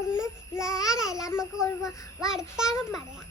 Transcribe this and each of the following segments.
ഒന്ന് നേരല്ല നമുക്ക് വർത്താനം പറയാം.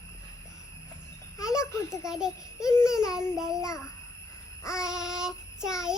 ഹലോ കൂട്ടുകാരെ ഇന്ന് നണ്ടല്ലോ ചായ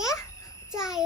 ചായ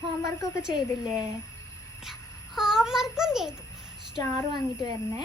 ഹോംവർക്ക് ഒക്കെ ചെയ്തില്ലേ? ഹോംവർക്കും ചെയ്തു. സ്റ്റാർ വാങ്ങിട്ട് വരണേ.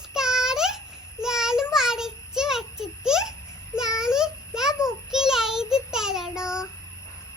സ്റ്റാർ ഞാനും വെച്ചിട്ട് ഞാൻ ഞാൻ ബുക്കിൽ എഴുതി തരണോ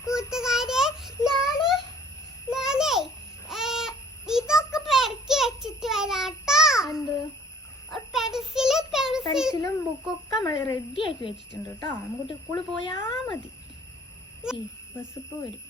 കൂട്ടുകാരെ ഞാൻ ഞാനേ ഇതൊക്കെ പെരക്കി വെച്ചിട്ട് വരാട്ടോ. എന്ത്? പെൻസിൽ ബുക്കൊക്കെ നമ്മൾ റെഡി ആക്കി വെച്ചിട്ടുണ്ട് കേട്ടോ. നമുക്ക് കുളി പോയാ മതി. ബസ് ഇപ്പോൾ വരും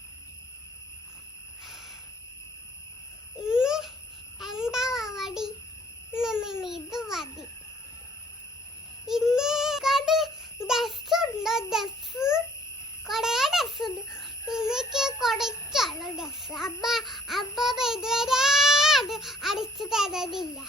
ഇന്ന് എന്താ വടി ഇന്ന് ഇത് മതി ഇന്ന് കണ്ട് ഡസ് ഉണ്ടോ ഡസ് കൊറേ ഡസ് ഉണ്ട് എനിക്ക് കുറച്ചാണോ അമ്മ ഇതുവരെ അടിച്ചു തരുന്നില്ല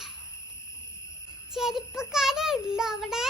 ചെരുപ്പക്കാരൻ ഉണ്ടോ അവിടെ?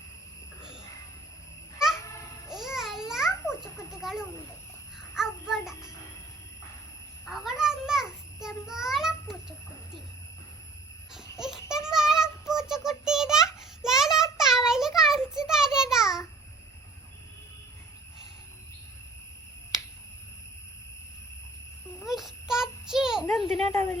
ഇതെന്തിനാ ടവൽ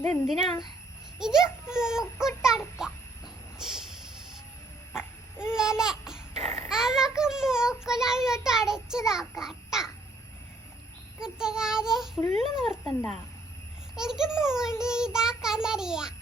ഇതെന്തിനാ? ഇത് മൂക്കുട്ടടക്ക ഇങ്ങനെ നമുക്ക് അടച്ചു ഫുള്ള് നിവർത്തണ്ട? എനിക്ക് മൂന്ന് ഇതാക്കാൻ അറിയാം.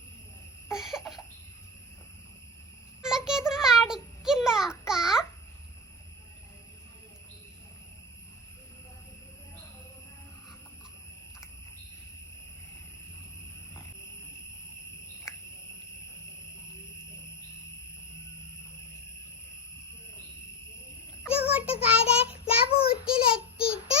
കൂട്ടുകാരെ ഞാൻ വീട്ടിലെത്തിയിട്ട്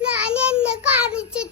ഞാൻ എന്നെ കാണിച്ചു